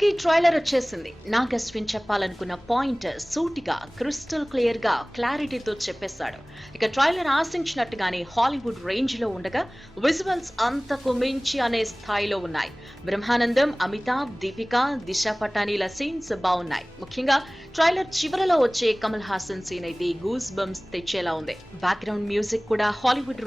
కల్కి ట్రైలర్ వచ్చేసింది. నాగస్విన్ చెప్పాలనుకున్న పాయింట్ సూటిగా క్రిస్టల్ క్లియర్గా క్లారిటీతో చెప్పేశాడు. ఇక ట్రైలర్ ఆశించినట్టుగానే హాలీవుడ్ రేంజ్లో ఉండగా విజువల్స్ అంతకు మించి అనే స్థాయిలో ఉన్నాయి. బ్రహ్మానందం అమితాబ్ దీపిక దిశ పటానీల సీన్స్ బాగున్నాయి. ముఖ్యంగా ట్రైలర్ చివరలో వచ్చే కమల్ హాసన్ సీన్ అయితే గూస్ బంప్స్ తెచ్చేలా ఉంది. బ్యాక్గ్రౌండ్ మ్యూజిక్ కూడా హాలీవుడ్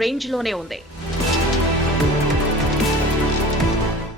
రేంజ్లోనే ఉంది.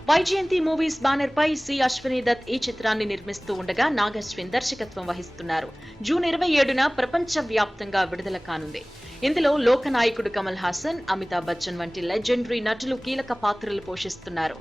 వైజయంతి మూవీస్ బ్యానర్ పై సి అశ్విని దత్ ఈ చిత్రాన్ని నిర్మిస్తూ ఉండగా నాగశ్విన్ దర్శకత్వం వహిస్తున్నారు. జూన్ ఇరవై ఏడున ప్రపంచ వ్యాప్తంగా విడుదల కానుంది. ఇందులో లోకనాయకుడు కమల్ హాసన్ అమితాబ్ బచ్చన్ వంటి లెజెండరీ నటులు కీలక పాత్రలు పోషిస్తున్నారు.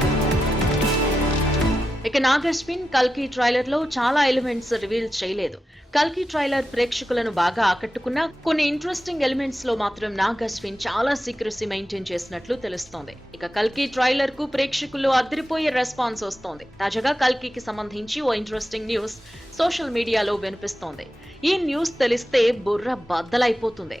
ఇక నాగశ్విన్ కల్కి ట్రైలర్లో చాలా ఎలిమెంట్స్ రివీల్ చేయలేదు. కల్కి ట్రైలర్ ప్రేక్షకులను బాగా ఆకట్టుకున్న కొన్ని ఇంట్రెస్టింగ్ ఎలిమెంట్స్లో మాత్రం నాగశ్విన్ చాలా సీక్రసీ మెయింటైన్ చేసినట్లు తెలుస్తోంది. ఇక కల్కి ట్రైలర్కు ప్రేక్షకుల్లో అదిరిపోయే రెస్పాన్స్ వస్తోంది. తాజాగా కల్కికి సంబంధించి ఓ ఇంట్రెస్టింగ్ న్యూస్ సోషల్ మీడియాలో వినిపిస్తోంది. ఈ న్యూస్ తెలిస్తే బుర్ర బద్దలైపోతుంది.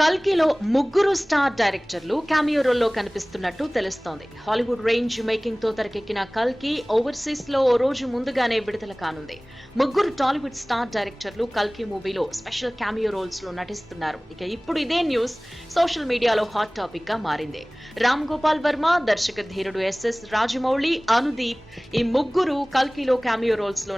కల్కిలో ముగ్గురు స్టార్ డైరెక్టర్లు క్యామియో రోల్లో కనిపిస్తున్నట్టు తెలుస్తోంది. హాలీవుడ్ రేంజ్ మేకింగ్తో తెరకెక్కిన కల్కి ఓవర్సీస్లో ఓ రోజు ముందుగానే విడుదల కానుంది. ముగ్గురు టాలీవుడ్ స్టార్ డైరెక్టర్లు కల్కి మూవీలో స్పెషల్ క్యామియో రోల్స్లో నటిస్తున్నారు. ఇక ఇప్పుడు ఇదే న్యూస్ సోషల్ మీడియాలో హాట్ టాపిక్గా మారింది. రామ్ గోపాల్ వర్మ దర్శక ధీరుడు ఎస్ఎస్ రాజమౌళి అనుదీప్ ఈ ముగ్గురు కల్కిలో క్యామియో రోల్స్లో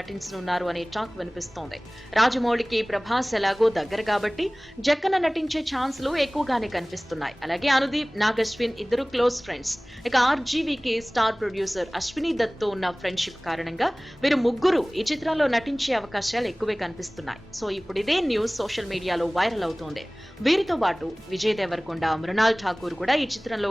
నటించనున్నారు అనే టాక్ వినిపిస్తోంది. రాజమౌళికి ప్రభాస్ ఎలాగో దగ్గర కాబట్టి జక్కన నటించే ఛాన్స్ ఛాన్స్లు ఎక్కువగానే కనిపిస్తున్నాయి. అలాగే అనుదీప్ నాగశ్విన్ ఇద్దరు క్లోజ్ ఫ్రెండ్స్. ఇక ఆర్జీవీకి స్టార్ ప్రొడ్యూసర్ అశ్విని దత్తో ఉన్న ఫ్రెండ్షిప్ కారణంగా వీరు ముగ్గురు ఈ చిత్రంలో నటించే అవకాశాలు ఎక్కువే కనిపిస్తున్నాయి. సో ఇప్పుడు ఇదే న్యూస్ సోషల్ మీడియాలో వైరల్ అవుతోంది. వీరితో పాటు విజయ్ దేవరకొండ మృణాల్ ఠాకూర్ కూడా ఈ చిత్రంలో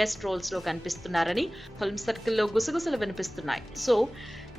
గెస్ట్ రోల్స్లో కనిపిస్తున్నారని ఫిల్మ్ సర్కిల్లో గుసగుసలు వినిపిస్తున్నాయి. సో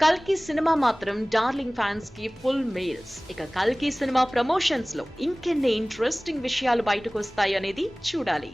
కల్కి సినిమా మాత్రం డార్లింగ్ ఫ్యాన్స్కి ఫుల్ మెయిల్స్ ఇక కల్కి సినిమా ప్రమోషన్స్లో ఇంకెన్ని ఇంట్రెస్టింగ్ విషయాలు బయటకు వస్తాయనేది చూడాలి.